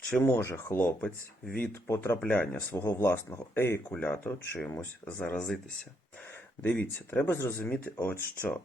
Чи може хлопець від потрапляння свого власного еякуляту чимось заразитися? Дивіться, треба зрозуміти, от що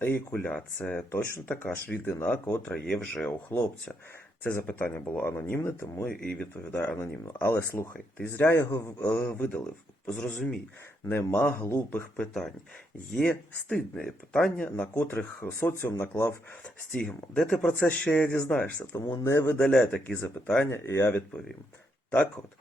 еякулят це точно така ж рідина, котра є вже у хлопця. Це запитання було анонімне, тому і відповідаю анонімно. Але слухай, ти зря його е, видалив. Зрозумій, нема глупих питань. Є стидне питання, на котрих соціум наклав стігму. Де ти про це ще дізнаєшся? Тому не видаляй такі запитання, і я відповім. Так от.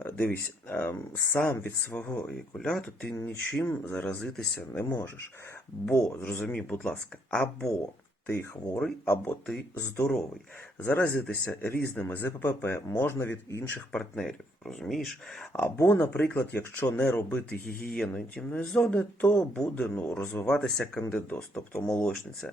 Е, Дивись, ем, сам від свого еякуляту ти нічим заразитися не можеш. Бо, зрозумій, будь ласка, або ти хворий, або ти здоровий. Заразитися різними ЗППП можна від інших партнерів, розумієш? Або, наприклад, якщо не робити гігієну інтимної зони, то буде ну, розвиватися кандидоз, тобто молочниця.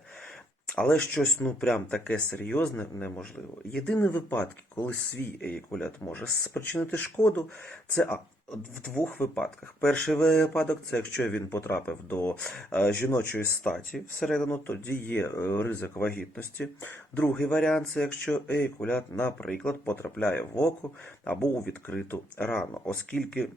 Але щось ну прям таке серйозне неможливо. Єдині випадки, коли свій еякулят може спричинити шкоду, це а, в двох випадках. Перший випадок це якщо він потрапив до е, жіночої статі всередину, тоді є е, ризик вагітності. Другий варіант це якщо еякулят, наприклад, потрапляє в око або у відкриту рану, оскільки.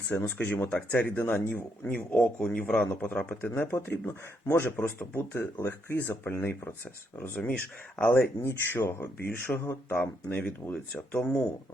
Це, ну скажімо так, ця рідина ні в, ні в око, ні в рану потрапити не потрібно. Може просто бути легкий запальний процес, розумієш? Але нічого більшого там не відбудеться. Тому е,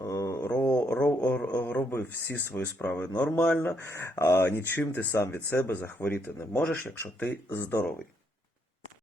ро, ро- роби всі свої справи нормально, а нічим ти сам від себе захворіти не можеш, якщо ти здоровий.